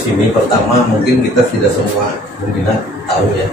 sini. Pertama mungkin kita tidak semua pembina tahu ya.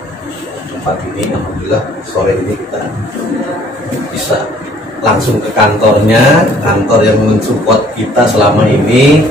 Tempat ini alhamdulillah sore ini kita bisa langsung ke kantornya. Kantor yang mensupport kita selama ini.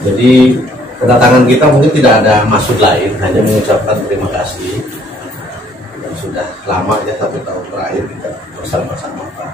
Jadi kedatangan kita mungkin tidak ada maksud lain hanya mengucapkan terima kasih. Dan sudah lama ya satu tahun terakhir kita bersama-sama Pak.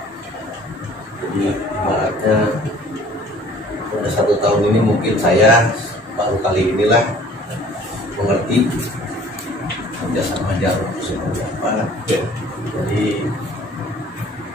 Jadi ibaratnya pada satu tahun ini mungkin saya baru kali inilah mengerti kerjasama jarum apa jadi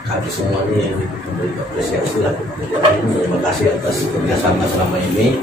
kami semuanya yang memberi apresiasi lah. Terima kasih atas kerjasama selama ini.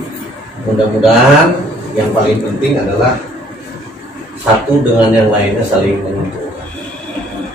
Mudah-mudahan yang paling penting adalah satu dengan yang lainnya saling menguntungkan.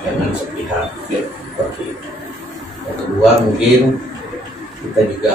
Jangan sepihak seperti itu. Yang kedua mungkin kita juga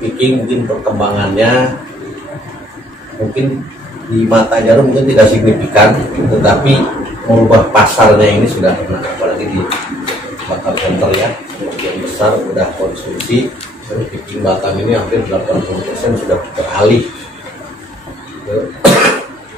dipikir mungkin perkembangannya mungkin di mata jarum mungkin tidak signifikan tetapi merubah pasarnya ini sudah pernah apalagi di bakar center ya sebagian besar sudah konsumsi picking Batam ini hampir 80% sudah beralih.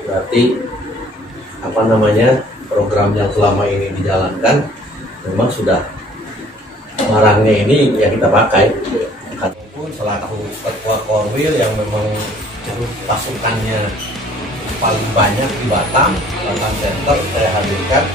Berarti apa namanya program yang selama ini dijalankan memang sudah barangnya ini yang kita pakai pun selaku ketua korwil yang memang pasukannya paling banyak di Batam Batam Center saya hadirkan.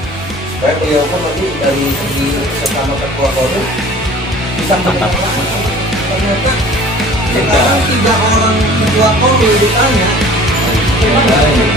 Supaya beliau pun nanti dari segi sesama ketua korwil bisa mendapatkan ternyata sekarang tiga orang ketua korwil ditanya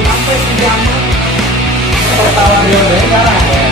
sampai sejaman tertawa dia beda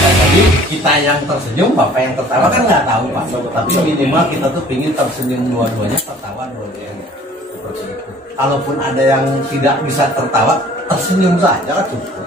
jadi kita yang tersenyum bapak yang tertawa kan nggak tahu pak. Tapi minimal kita tuh pingin tersenyum dua-duanya tertawa dua-duanya. Seperti itu. Kalaupun ada yang tidak bisa tertawa tersenyum saja kan cukup.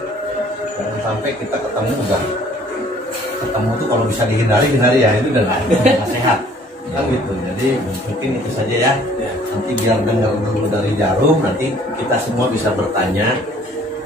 Jangan sampai kita ketemu udah. Ketemu tuh kalau bisa dihindari hindari ya itu udah nggak sehat. Kan gitu. Jadi mungkin itu saja ya. Nanti biar dengar dulu dari jarum nanti kita semua bisa bertanya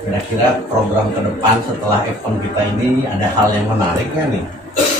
kira-kira program ke depan setelah event kita ini ada hal yang menarik ya nih?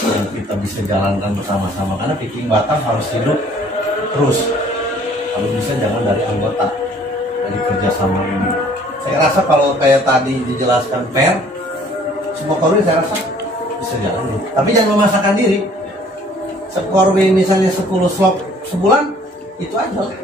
Yang kita bisa jalankan bersama-sama. Karena Viking Batam harus hidup terus. Kalau bisa jangan dari anggota dari kerjasama ini. Saya rasa kalau kayak tadi dijelaskan fair semua korwil saya rasa bisa jalan nih. tapi jangan memaksakan diri. Sekorwil misalnya 10 slot sebulan itu aja lah.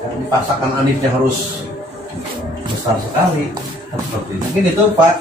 Jangan dipaksakan anifnya harus besar sekali. Seperti itu. Mungkin itu Pak.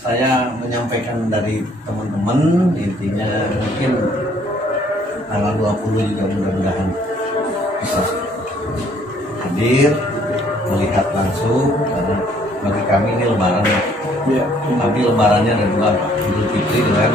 Saya menyampaikan dari teman-teman intinya mungkin tanggal 20 juga mudah-mudahan bisa hadir melihat langsung karena bagi kami ini lebaran ya. kami lebarannya ada dua Idul Fitri dengan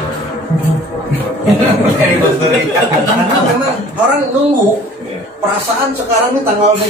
karena memang orang nunggu perasaan sekarang ini tanggal 2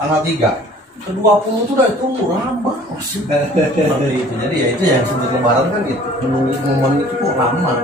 tanggal 3 ke 20 itu udah tunggu lama seperti itu jadi ya itu yang sebut lebaran kan gitu. Menunggu momen itu kok lama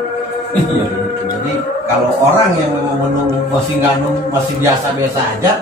iya. Jadi kalau orang yang memang menunggu masih nggak nunggu masih biasa-biasa aja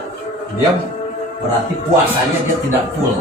dia berarti puasanya dia tidak full.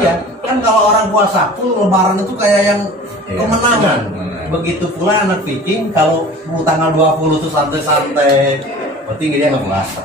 Iya, kan kalau orang puasa full lebaran itu kayak yang kemenangan. Begitu pula anak Viking kalau tanggal 20 tuh santai-santai berarti dia nggak puasa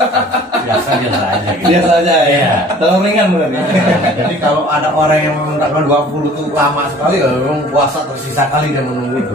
biasa biasa aja gitu. Biasa aja ya. Iya. Terlalu ringan berarti. jadi kalau ada orang yang memang tanggal 20 tuh lama sekali ya memang puasa tersisa kali dia menunggu itu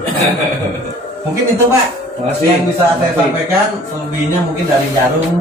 mungkin itu pak Makasih. yang bisa saya sampaikan selebihnya mungkin dari jarum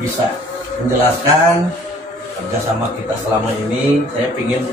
bisa menjelaskan kerjasama kita selama ini saya pingin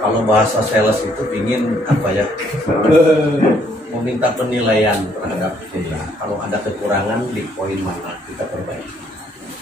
kalau bahasa sales itu pingin apa ya meminta penilaian terhadap kita. Kalau ada kekurangan di poin mana kita perbaiki.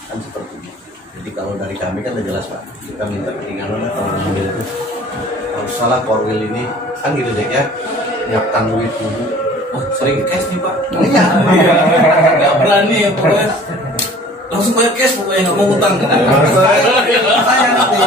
Kan seperti itu. Jadi kalau dari kami kan udah jelas Pak. Kita minta keringanan kalau mobil itu. Kalau salah korwil ini kan gitu deh ya. Nyiapkan duit dulu. Oh, sering cash nih pak. Iya. Gak berani ya pokoknya. Langsung bayar cash pokoknya nggak mau utang. saya nanti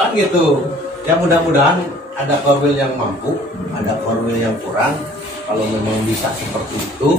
kan gitu. Ya mudah-mudahan ada korwil yang mampu, ada korwil yang kurang. Kalau memang bisa seperti itu,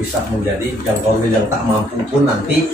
bisa menjadi yang korwil yang tak mampu pun nanti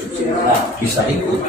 bisa ikut.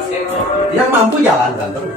Yang mampu jalankan terus.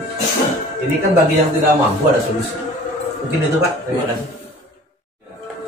Ini kan bagi yang tidak mampu ada solusi. Mungkin itu Pak. Terima kasih.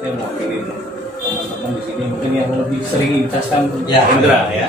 Saya mau teman-teman di sini mungkin yang lebih sering investkan Ya. Indra ya.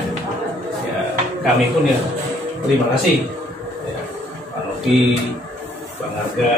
Ya, kami pun ya terima kasih ya, Pak Novi, Bang Arga,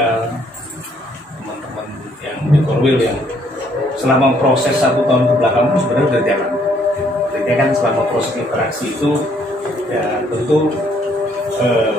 teman-teman yang di Korwil yang selama proses satu tahun ke belakang itu sebenarnya sudah jalan. Artinya kan selama proses interaksi itu ya tentu eh,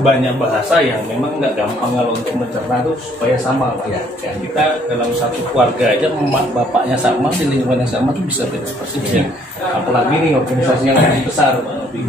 banyak bahasa yang memang nggak gampang kalau untuk mencerna itu supaya sama Pak. Ya. Ya, kita dalam satu keluarga aja emak bapaknya sama di lingkungan yang sama itu bisa beda persisnya. Apalagi nih organisasi yang lebih besar Pak Novi.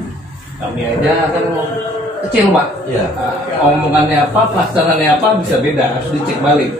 Kami aja kan kecil Pak. Nah, omongannya apa, pelaksanaannya apa bisa beda, harus dicek balik.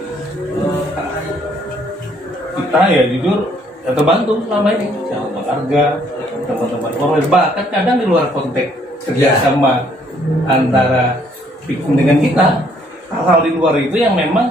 Kita ya jujur ya terbantu selama ini sama Bang Arga, teman-teman Korwil. Bahkan kadang di luar konteks kerjasama antara Pikun dengan kita, hal-hal di luar itu yang memang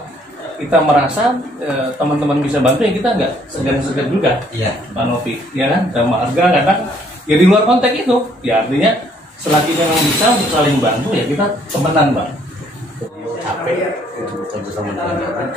kita merasa eh, teman-teman bisa bantu ya kita nggak segan-segan juga Iya. Pak Novi, ya kan? Sama Arga kadang ya di luar konteks itu, ya artinya selagi memang bisa untuk saling bantu ya kita temenan bang. Capek untuk sama dengan.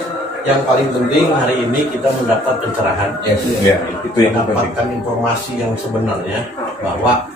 Yang paling penting hari ini kita mendapat pencerahan. Ya, itu yang penting. mendapatkan informasi yang sebenarnya bahwa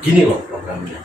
gini loh programnya.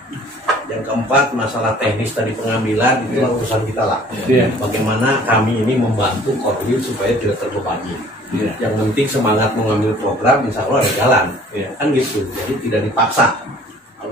Yang keempat masalah teknis tadi pengambilan itu urusan kita lah. Iya. Bagaimana kami ini membantu Korwil supaya tidak terbebani. Iya. Yang penting semangat mengambil program, insya Allah ada jalan. Iya. Kan gitu. Jadi tidak dipaksa.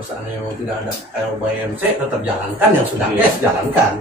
Seandainya memang tidak ada LBMC tetap jalankan yang sudah Iya. cash jalankan.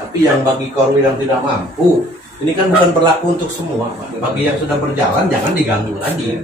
Tapi yang bagi Korwil yang tidak mampu, ini kan bukan berlaku untuk semua. Pak. Bagi yang sudah berjalan jangan diganggu lagi.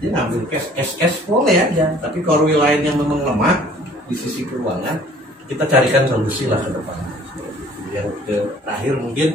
Dia ngambil cash cash cash boleh aja. Tapi Korwil lain yang memang lemah di sisi keuangan, kita carikan solusi lah ke depan. Yang terakhir mungkin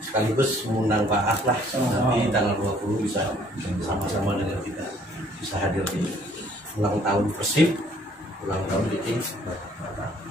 sekaligus mengundang Pak Ak lah nanti tanggal 20 bisa sama-sama dengan kita bisa hadir di ulang tahun Persib ulang tahun di Kings.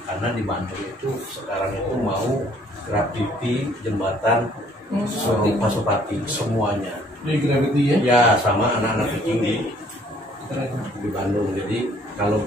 Karena di Bandung itu sekarang itu mau graviti jembatan Suti Pasupati semuanya. Di gravity ya. ya sama anak-anak Viking di di Bandung. Jadi kalau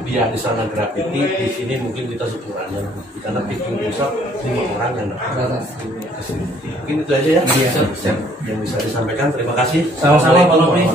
dia di sana graviti di sini mungkin kita syukurannya karena Viking besok lima orang yang datang. Ke sini. mungkin itu aja ya. Iya. yang bisa disampaikan terima kasih. Sama-sama, Pak Novi.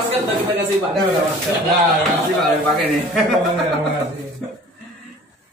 Udah Pak masker tadi kita kasih Pak. Masih kalau dipakai nih.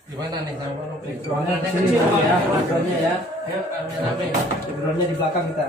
Gimana nih sama Pak Novi? Drone-nya kecil ya, drone-nya ya. Ayo, rame-rame. Drone-nya di belakang kita.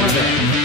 Mari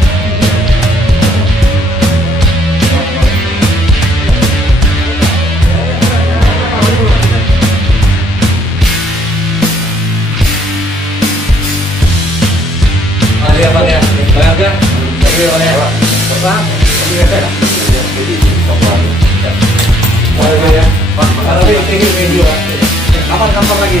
Kapan-kapan lagi?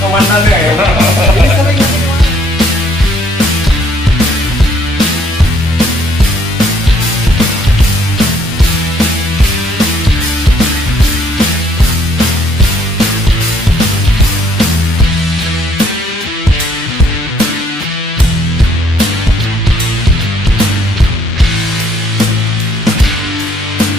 Komandannya ya.